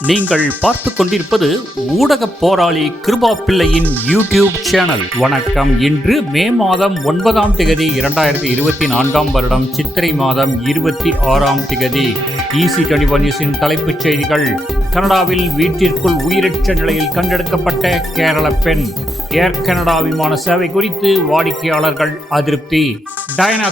நீங்கள் பார்த்து கொண்டிருப்பது ஊடக போராளி கிருபா பிள்ளையின் யூடியூப் சேனல். வணக்கம். இன்று மே மாதம் ஒன்பதாம் திகதி இரண்டாயிரத்தி இருபத்தி நான்காம் வருடம் சித்திரை மாதம் இருபத்தி ஆறாம் திகதி. ஈசி டுவெண்டி நியூஸின் தலைப்புச் செய்திகள். கனடாவில் வீட்டிற்குள் உயிரற்ற நிலையில் கண்டெடுக்கப்பட்ட கேரள பெண். ஏர் கனடா விமான சேவை குறித்து வாடிக்கையாளர்கள் அதிருப்தி. டயனா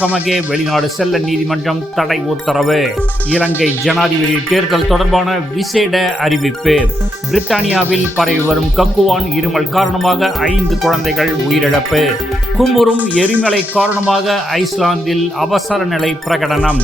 கமகே வெளிநாடு செல்ல நீதிமன்றம் தடை உத்தரவு. இலங்கை ஜனாதிபதி தேர்தல் தொடர்பான விசேட அறிவிப்பு. பிரித்தானியாவில் பரவி வரும் கக்குவான் இருமல் காரணமாக ஐந்து குழந்தைகள் உயிரிழப்பு. குமுறும் எரிமலை காரணமாக ஐஸ்லாந்தில் அவசர நிலை பிரகடனம்.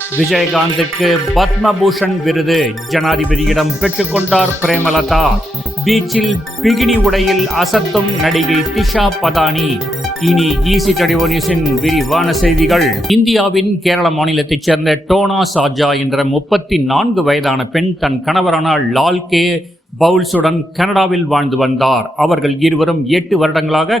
விஜயகாந்துக்கு பத்மபூஷன் விருது. ஜனாதிபதியிடம் பெற்றுக்கொண்டார் பிரேமலதா. பீச்சில் பிகினி உடையில் அசத்தும் நடிகை திஷா பதானி. இனி ஈசி டடிவோ நியூஸின் விரிவான செய்திகள். இந்தியாவின் கேரள மாநிலத்தைச் சேர்ந்த டோனா சாஜா என்ற முப்பத்தி நான்கு வயதான பெண் தன் கணவரான லால் கே. பவுல்ஸுடன் கனடாவில் வாழ்ந்து வந்தார். அவர்கள் இருவரும் எட்டு வருடங்களாக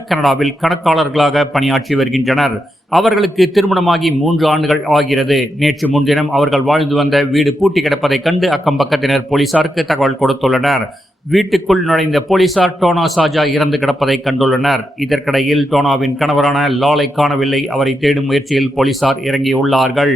கனடாவில் கணக்காளர்களாக பணியாற்றி வருகின்றனர். அவர்களுக்கு திருமணமாகி மூன்று ஆண்டுகள் ஆகிறது. நேற்று முன்தினம் அவர்கள் வாழ்ந்து வந்த வீடு பூட்டி கிடப்பதைக் கண்டு அக்கம் பக்கத்தினர் போலீசாருக்கு தகவல் கொடுத்துள்ளனர். வீட்டுக்குள் நுழைந்த போலீசார் டோனா சாஜா இறந்து கிடப்பதை கண்டுள்ளனர். இதற்கிடையில் டோனாவின் கணவரான லாலை காணவில்லை. அவரை தேடும் முயற்சியில் போலீசார் இறங்கியுள்ளார்கள்.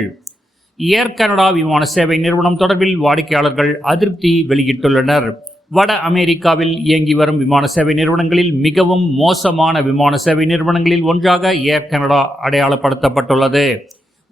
ஏர் கனடா விமான சேவை நிறுவனம் தொடர்பில் வாடிக்கையாளர்கள் அதிருப்தி வெளியிட்டுள்ளனர். வட அமெரிக்காவில் இயங்கி வரும் விமான சேவை நிறுவனங்களில் மிகவும் மோசமான விமான சேவை நிறுவனங்களில் ஒன்றாக ஏர் கனடா அடையாளப்படுத்தப்பட்டுள்ளது.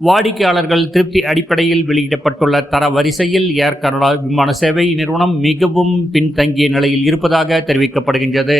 வாடிக்கையாளர்கள் திருப்தி அடிப்படையில் வெளியிடப்பட்டுள்ள தர வரிசையில் ஏர் கனடா விமான சேவை நிறுவனம் மிகவும் பின்தங்கிய நிலையில் இருப்பதாக தெரிவிக்கப்படுகின்றது.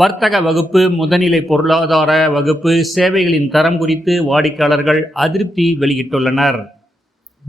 வர்த்தக வகுப்பு முதநிலை பொருளாதார வகுப்பு சேவைகளின் தரம் குறித்து வாடிக்கையாளர்கள் அதிருப்தி வெளியிட்டுள்ளனர்.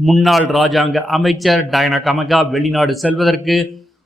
முன்னாள் ராஜாங்க அமைச்சர் டயனா கமகா வெளிநாடு செல்வதற்கு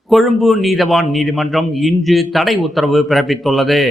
கொழும்பு நீதவான் நீதிமன்றம் இன்று தடை உத்தரவு பிறப்பித்துள்ளது.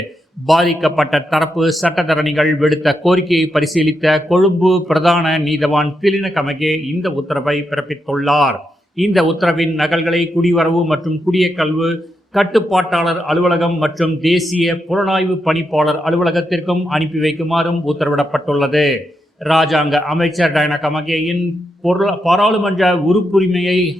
பாதிக்கப்பட்ட தரப்பு சட்டத்தரணிகள் விடுத்த கோரிக்கையை பரிசீலித்த கொழும்பு பிரதான நீதவான் திலின கமகே இந்த உத்தரவை பிறப்பித்துள்ளார். இந்த உத்தரவின் நகல்களை குடிவரவு மற்றும் குடியக்கல்வு கட்டுப்பாட்டாளர் அலுவலகம் மற்றும் தேசிய புலனாய்வு பணிப்பாளர் அலுவலகத்திற்கும் அனுப்பி வைக்குமாறும் உத்தரவிடப்பட்டுள்ளது. ராஜாங்க அமைச்சர் டயனா கமகேயின் பொருள பாராளுமன்ற உறுப்புரிமையை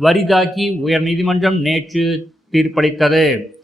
வரிதாக்கி உயர்நீதிமன்றம் நேற்று தீர்ப்பளித்தது.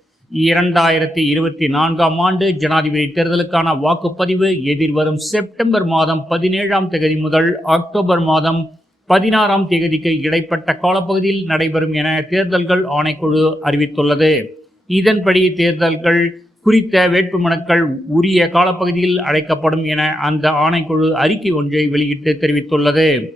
இரண்டாயிரத்தி இருபத்தி நான்காம் ஆண்டு ஜனாதிபதி தேர்தலுக்கான வாக்குப்பதிவு எதிர்வரும் செப்டம்பர் மாதம் பதினேழாம் தேதி முதல் அக்டோபர் மாதம் பதினாறாம் தேதிக்கு இடைப்பட்ட காலப்பகுதியில் நடைபெறும் என தேர்தல்கள் ஆணைக்குழு அறிவித்துள்ளது. இதன்படி தேர்தல்கள் குறித்த வேட்புமனுக்கள் உரிய காலப்பகுதியில் அழைக்கப்படும் என அந்த ஆணைக்குழு அறிக்கை ஒன்றை வெளியிட்டு தெரிவித்துள்ளது.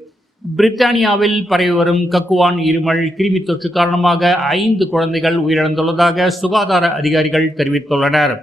பிரித்தானியாவில் பரவி வரும் கக்குவான் இருமல் கிருமி தொற்று காரணமாக ஐந்து குழந்தைகள் உயிரிழந்துள்ளதாக சுகாதார அதிகாரிகள் தெரிவித்துள்ளனர்.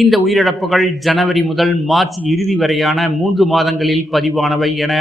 இந்த உயிரிழப்புகள் ஜனவரி முதல் மார்ச் இறுதி வரையான மூன்று மாதங்களில் பதிவானவை என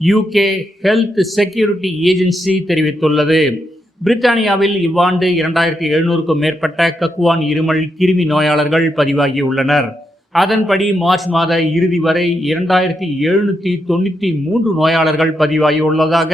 யூகே ஹெல்த் செக்யூரிட்டி ஏஜென்சி தெரிவித்துள்ளது. பிரித்தானியாவில் இவ்வாண்டு இரண்டாயிரத்தி எழுநூறுக்கும் மேற்பட்ட கக்குவான் இருமல் கிருமி நோயாளர்கள் பதிவாகியுள்ளனர். அதன்படி மார்ச் மாத இறுதி வரை இரண்டாயிரத்தி எழுநூற்றி தொண்ணூற்றி மூன்று நோயாளர்கள் பதிவாகியுள்ளதாக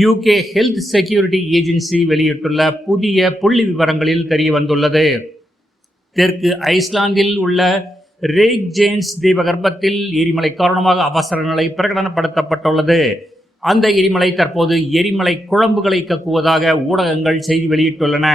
யூகே ஹெல்த் செக்யூரிட்டி ஏஜென்சி வெளியிட்டுள்ள புதிய புள்ளி விவரங்களில் தெரிய வந்துள்ளது தெற்கு ஐஸ்லாந்தில் உள்ள ரேக் ஜேன்ஸ் தீபகற்பத்தில் எரிமலை காரணமாக அவசர நிலை பிரகடனப்படுத்தப்பட்டுள்ளது. அந்த எரிமலை தற்போது எரிமலை குழம்புகளை கக்குவதாக ஊடகங்கள் செய்தி வெளியிட்டுள்ளன.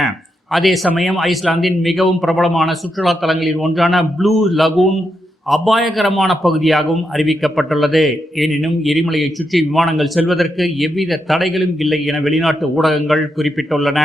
அதே சமயம் ஐஸ்லாந்தின் மிகவும் பிரபலமான சுற்றுலா தலங்களில் ஒன்றான ப்ளூ லகூன் அபாயகரமான பகுதியாகவும் அறிவிக்கப்பட்டுள்ளது. எனினும் எரிமலையை சுற்றி விமானங்கள் செல்வதற்கு எவ்வித தடைகளும் இல்லை என வெளிநாட்டு ஊடகங்கள் குறிப்பிட்டுள்ளன.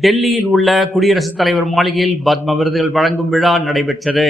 டெல்லியில் உள்ள குடியரசுத் தலைவர் மாளிகையில் பத்ம விருதுகள் வழங்கும் விழா நடைபெற்றது.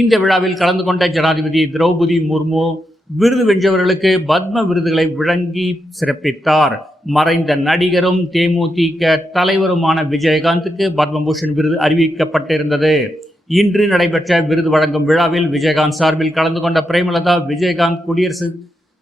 இந்த விழாவில் கலந்து கொண்ட ஜனாதிபதி திரௌபதி முர்மு விருது வென்றவர்களுக்கு பத்ம விருதுகளை வழங்கி சிறப்பித்தார். மறைந்த நடிகரும் தேமுதிக தலைவருமான விஜயகாந்துக்கு பத்மபூஷன் விருது அறிவிக்கப்பட்டிருந்தது. இன்று நடைபெற்ற விருது வழங்கும் விழாவில் விஜயகாந்த் சார்பில் கலந்து கொண்ட பிரேமலதா விஜயகாந்த் குடியரசுத்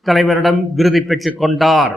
தலைவரிடம் விருதை பெற்றுக் கொண்டார்.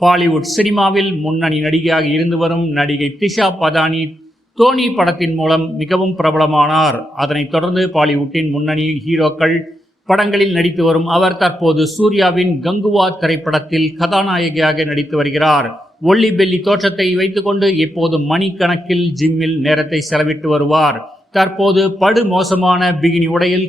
பாலிவுட் சினிமாவில் முன்னணி நடிகையாக இருந்து வரும் நடிகை திஷா பதானி தோனி படத்தின் மூலம் மிகவும் பிரபலமானார். அதனைத் தொடர்ந்து பாலிவுட்டின் முன்னணி ஹீரோக்கள் படங்களில் நடித்து வரும் அவர் தற்போது சூர்யாவின் கங்குவா திரைப்படத்தில் கதாநாயகியாக நடித்து வருகிறார். ஒல்லி பெல்லி தோற்றத்தை வைத்துக்கொண்டு இப்போது மணிக்கணக்கில் ஜிம்மில் நேரத்தை செலவிட்டு வருவார். தற்போது படு மோசமான பிகினி உடையில்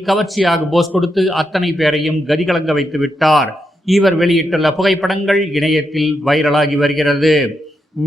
கவர்ச்சியாக போஸ் கொடுத்து அத்தனை பேரையும் கதிகலங்க வைத்து விட்டார். இவர் வெளியிட்டுள்ள புகைப்படங்கள் இணையத்தில் வைரலாகி வருகிறது.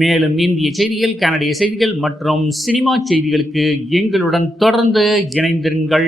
மேலும் இந்திய செய்திகள் கனடிய செய்திகள் மற்றும் சினிமா செய்திகளுக்கு எங்களுடன் தொடர்ந்து இணைந்திருங்கள்.